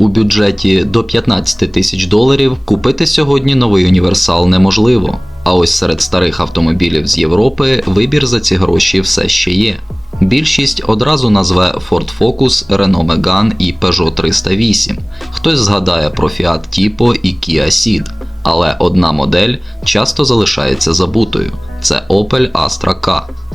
У бюджеті до 15 тисяч доларів купити сьогодні новий універсал неможливо. А ось серед старих автомобілів з Європи вибір за ці гроші все ще є. Більшість одразу назве Ford Focus, Renault Megane і Peugeot 308. Хтось згадає про Fiat Tipo і Kia Ceed. Але одна модель часто залишається забутою це Opel Astra K,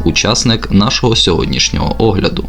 учасник нашого сьогоднішнього огляду.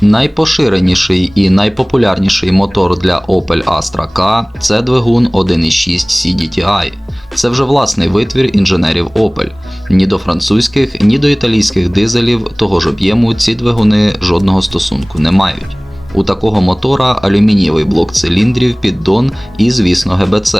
Найпоширеніший і найпопулярніший мотор для Opel Astra K – це двигун 1.6 CDTI. Це вже власний витвір інженерів Opel. Ні до французьких, ні до італійських дизелів того ж об'єму ці двигуни жодного стосунку не мають. У такого мотора алюмінієвий блок циліндрів, піддон і, звісно, ГБЦ.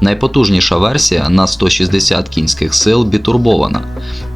Найпотужніша версія на 160 кінських сил бітурбована.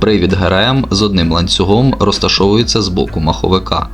Привід ГРМ з одним ланцюгом розташовується з боку маховика.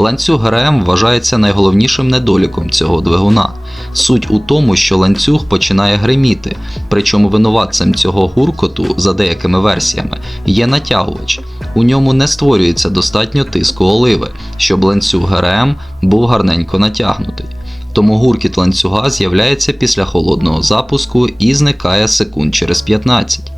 Ланцюг ГРМ вважається найголовнішим недоліком цього двигуна. Суть у тому, що ланцюг починає гриміти, причому винуватцем цього гуркоту, за деякими версіями, є натягувач. У ньому не створюється достатньо тиску оливи, щоб ланцюг ГРМ був гарненько натягнутий. Тому гуркіт ланцюга з'являється після холодного запуску і зникає секунд через 15.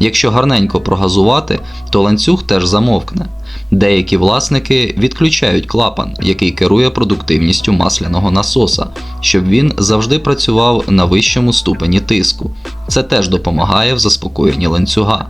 Якщо гарненько прогазувати, то ланцюг теж замовкне. Деякі власники відключають клапан, який керує продуктивністю масляного насоса, щоб він завжди працював на вищому ступені тиску. Це теж допомагає в заспокоєнні ланцюга.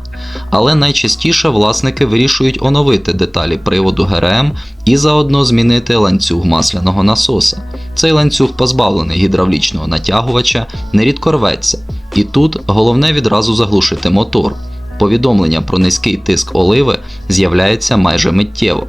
Але найчастіше власники вирішують оновити деталі приводу ГРМ і заодно змінити ланцюг масляного насоса. Цей ланцюг позбавлений гідравлічного натягувача, нерідко рветься. І тут головне відразу заглушити мотор. Повідомлення про низький тиск оливи з'являється майже миттєво.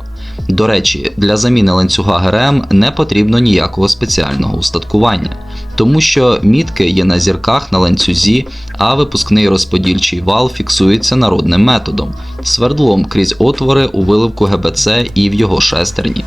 До речі, для заміни ланцюга ГРМ не потрібно ніякого спеціального устаткування, тому що мітки є на зірках на ланцюзі, а випускний розподільчий вал фіксується народним методом свердлом крізь отвори у виливку ГБЦ і в його шестерні.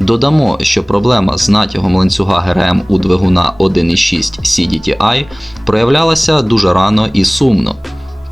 Додамо, що проблема з натягом ланцюга ГРМ у двигуна 1.6 CDTI проявлялася дуже рано і сумно.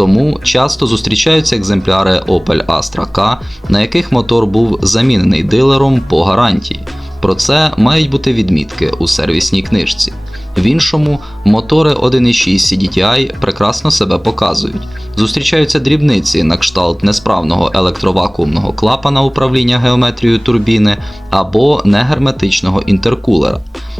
Тому часто зустрічаються екземпляри Opel Astra K, на яких мотор був замінений дилером по гарантії. Про це мають бути відмітки у сервісній книжці. В іншому мотори 1.6 CDTI прекрасно себе показують. Зустрічаються дрібниці на кшталт несправного електровакуумного клапана управління геометрією турбіни або негерметичного інтеркулера.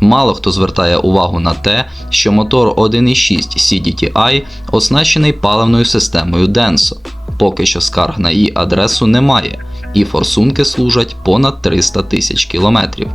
Мало хто звертає увагу на те, що мотор 1.6 CDTI оснащений паливною системою Denso. Поки що скарг на її адресу немає, і форсунки служать понад 300 тисяч кілометрів.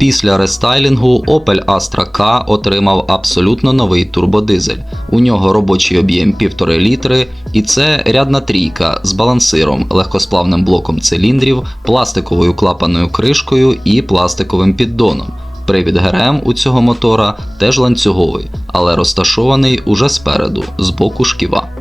Після рестайлінгу Opel Astra K отримав абсолютно новий турбодизель. У нього робочий об'єм 1,5 літри, і це рядна трійка з балансиром, легкосплавним блоком циліндрів, пластиковою клапаною кришкою і пластиковим піддоном. Привід ГРМ у цього мотора теж ланцюговий, але розташований уже спереду, з боку шківа.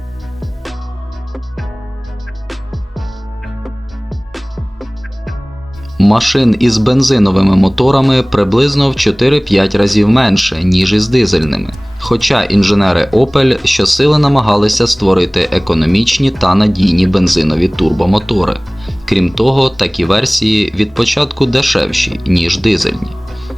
Машин із бензиновими моторами приблизно в 4-5 разів менше, ніж із дизельними. Хоча інженери Opel щосили намагалися створити економічні та надійні бензинові турбомотори. Крім того, такі версії від початку дешевші, ніж дизельні.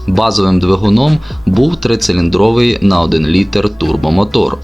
Базовим двигуном був трициліндровий на 1 літр турбомотор.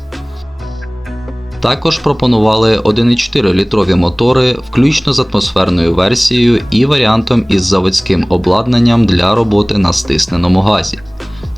Також пропонували 1,4 літрові мотори, включно з атмосферною версією і варіантом із заводським обладнанням для роботи на стисненому газі.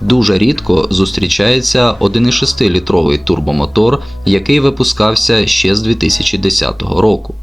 Дуже рідко зустрічається 1,6 літровий турбомотор, який випускався ще з 2010 року.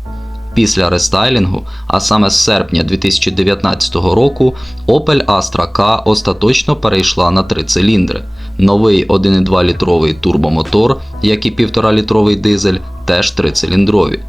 Після рестайлінгу, а саме з серпня 2019 року, Opel Astra K остаточно перейшла на три циліндри. Новий 1,2 літровий турбомотор, як і 1,5 літровий дизель, теж трициліндрові.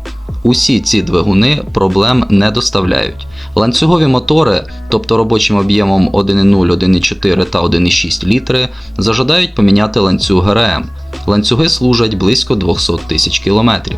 Усі ці двигуни проблем не доставляють. Ланцюгові мотори, тобто робочим об'ємом 1,0, 1,4 та 1,6 літри, зажадають поміняти ланцюг ГРМ. Ланцюги служать близько 200 тисяч кілометрів.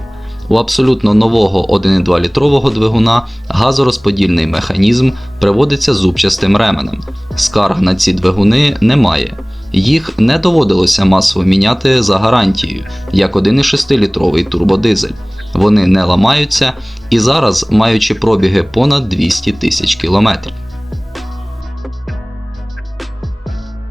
У абсолютно нового 1,2 літрового двигуна газорозподільний механізм приводиться зубчастим ременем. Скарг на ці двигуни немає. Їх не доводилося масово міняти за гарантією, як 1,6-літровий турбодизель. Вони не ламаються і зараз, маючи пробіги понад 200 тисяч кілометрів.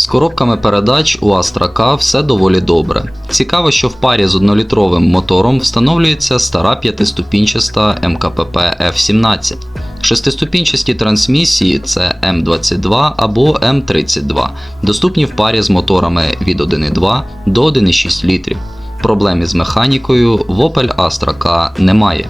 З коробками передач у Astra K все доволі добре. Цікаво, що в парі з однолітровим мотором встановлюється стара п'ятиступінчаста МКПП F17. Шестиступінчасті трансмісії це М22 або М32, доступні в парі з моторами від 1,2 до 1,6 літрів. Проблем із механікою в Opel Astra K немає.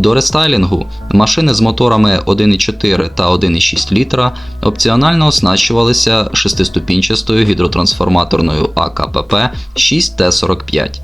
До рестайлінгу машини з моторами 1,4 та 1,6 літра опціонально оснащувалися шестиступінчастою гідротрансформаторною АКПП 6Т45.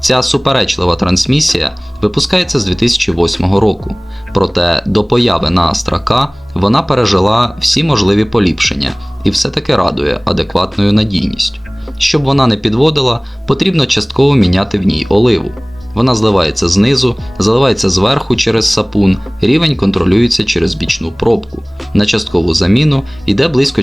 Ця суперечлива трансмісія випускається з 2008 року, проте до появи на Astra K вона пережила всі можливі поліпшення і все-таки радує адекватною надійністю. Щоб вона не підводила, потрібно частково міняти в ній оливу. Вона зливається знизу, заливається зверху через сапун, рівень контролюється через бічну пробку. На часткову заміну йде близько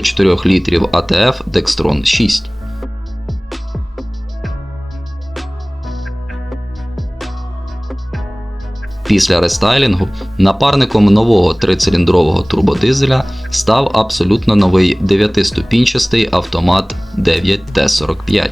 4 літрів АТФ Dextron 6. Після рестайлінгу напарником нового трициліндрового турбодизеля став абсолютно новий 9-ступінчастий автомат 9T45.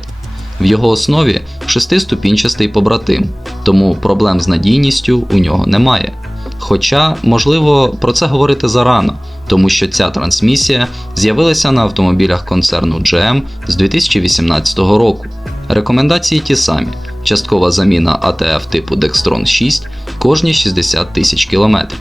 В його основі шестиступінчастий побратим, тому проблем з надійністю у нього немає. Хоча, можливо, про це говорити зарано, тому що ця трансмісія з'явилася на автомобілях концерну GM з 2018 року. Рекомендації ті самі: часткова заміна АТФ типу Dextron 6 кожні 60 тисяч кілометрів.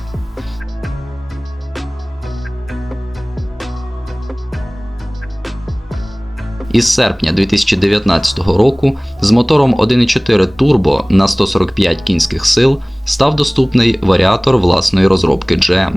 Із серпня 2019 року з мотором 1.4 турбо на 145 кінських сил став доступний варіатор власної розробки GM.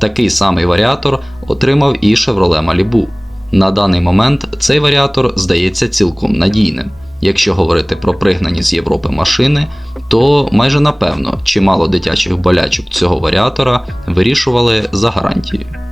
Такий самий варіатор отримав і Chevrolet Malibu. На даний момент цей варіатор здається цілком надійним. Якщо говорити про пригнані з Європи машини, то майже напевно чимало дитячих болячок цього варіатора вирішували за гарантією.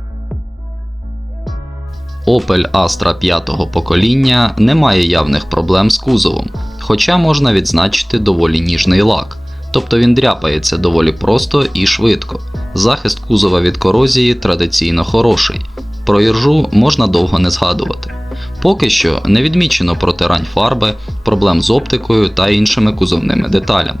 Opel Astra 5 покоління не має явних проблем з кузовом, хоча можна відзначити доволі ніжний лак, тобто він дряпається доволі просто і швидко. Захист кузова від корозії традиційно хороший. Про іржу можна довго не згадувати. Поки що не відмічено протирань фарби, проблем з оптикою та іншими кузовними деталями.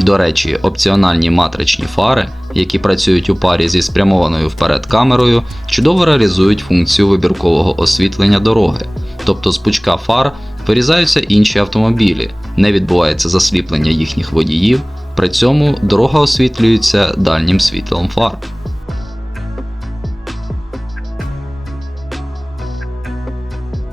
До речі, опціональні матричні фари, які працюють у парі зі спрямованою вперед камерою, чудово реалізують функцію вибіркового освітлення дороги, тобто з пучка фар вирізаються інші автомобілі, не відбувається засліплення їхніх водіїв, при цьому дорога освітлюється дальнім світлом фар.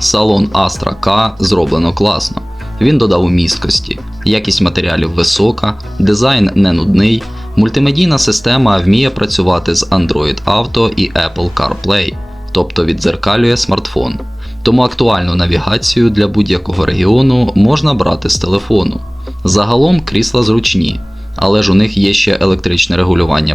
Салон Astra K зроблено класно. Він додав міськості, якість матеріалів висока, дизайн не нудний, мультимедійна система вміє працювати з Android Auto і Apple CarPlay, тобто віддзеркалює смартфон. Тому актуальну навігацію для будь-якого регіону можна брати з телефону. Загалом крісла зручні, але ж у них є ще електричне регулювання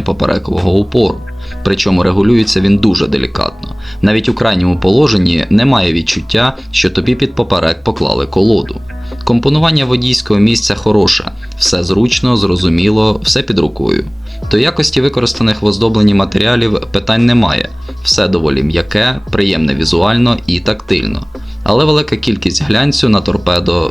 поперекового упору. Причому регулюється він дуже делікатно. Навіть у крайньому положенні немає відчуття, що тобі під поперек поклали колоду. Компонування водійського місця хороше, все зручно, зрозуміло, все під рукою. До якості використаних в оздобленні матеріалів питань немає, все доволі м'яке, приємне візуально і тактильно. Але велика кількість глянцю на торпедо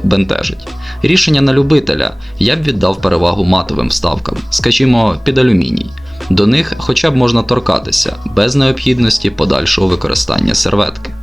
бентежить. Рішення на любителя я б віддав перевагу матовим вставкам, скажімо, під алюміній. До них хоча б можна торкатися без необхідності подальшого використання серветки.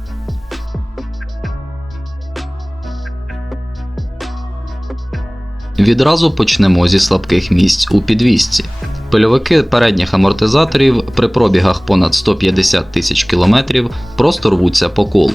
Відразу почнемо зі слабких місць у підвісці. Пильовики передніх амортизаторів при пробігах понад 150 тисяч кілометрів просто рвуться по колу.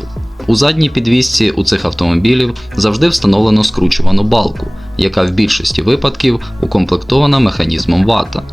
У задній підвісці у цих автомобілів завжди встановлено скручувану балку, яка в більшості випадків укомплектована механізмом вата.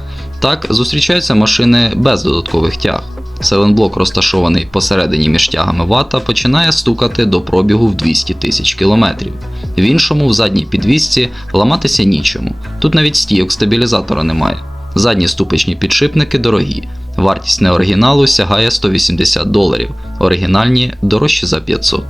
Так зустрічаються машини без додаткових тяг. Селенблок, розташований посередині між тягами вата, починає стукати до пробігу в 200 тисяч кілометрів. В іншому в задній підвісці ламатися нічому. Тут навіть стійок стабілізатора немає. Задні ступичні підшипники дорогі. Вартість неоригіналу сягає 180 доларів, оригінальні дорожчі за 500.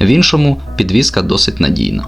В іншому підвіска досить надійна.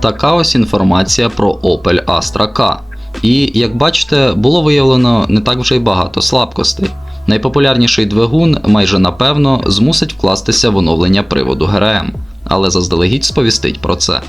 Така ось інформація про Opel Astra K. І як бачите, було виявлено не так вже й багато слабкостей. Найпопулярніший двигун майже напевно змусить вкластися в оновлення приводу ГРМ, але заздалегідь сповістить про це.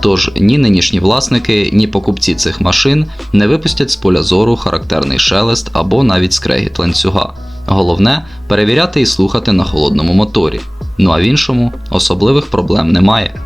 Тож ні нинішні власники, ні покупці цих машин не випустять з поля зору характерний шелест або навіть скрегіт ланцюга. Головне перевіряти і слухати на холодному моторі. Ну а в іншому особливих проблем немає.